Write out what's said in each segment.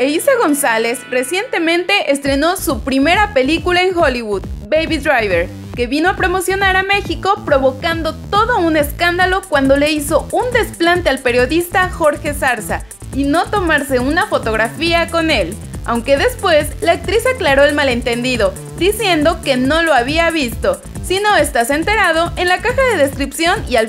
Eiza González recientemente estrenó su primera película en Hollywood, Baby Driver, que vino a promocionar a México provocando todo un escándalo cuando le hizo un desplante al periodista Jorge Zarza y no tomarse una fotografía con él, aunque después la actriz aclaró el malentendido, diciendo que no lo había visto. Si no estás enterado, en la caja de descripción y al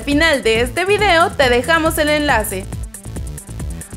final de este video te dejamos el enlace.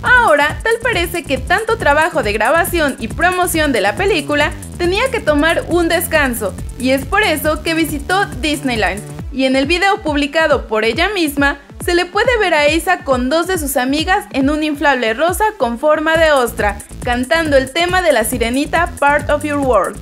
Ahora, tal parece que tanto trabajo de grabación y promoción de la película tenía que tomar un descanso, y es por eso que visitó Disneyland, y en el video publicado por ella misma, se le puede ver a Isa con dos de sus amigas en un inflable rosa con forma de ostra, cantando el tema de la sirenita Part of Your World.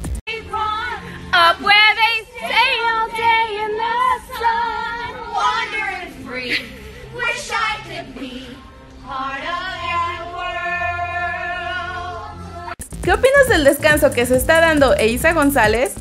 ¿Qué opinas del descanso que se está dando Eiza González?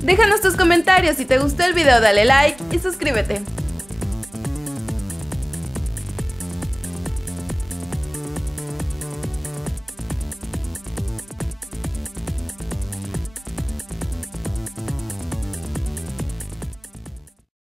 Déjanos tus comentarios, si te gustó el video dale like y suscríbete.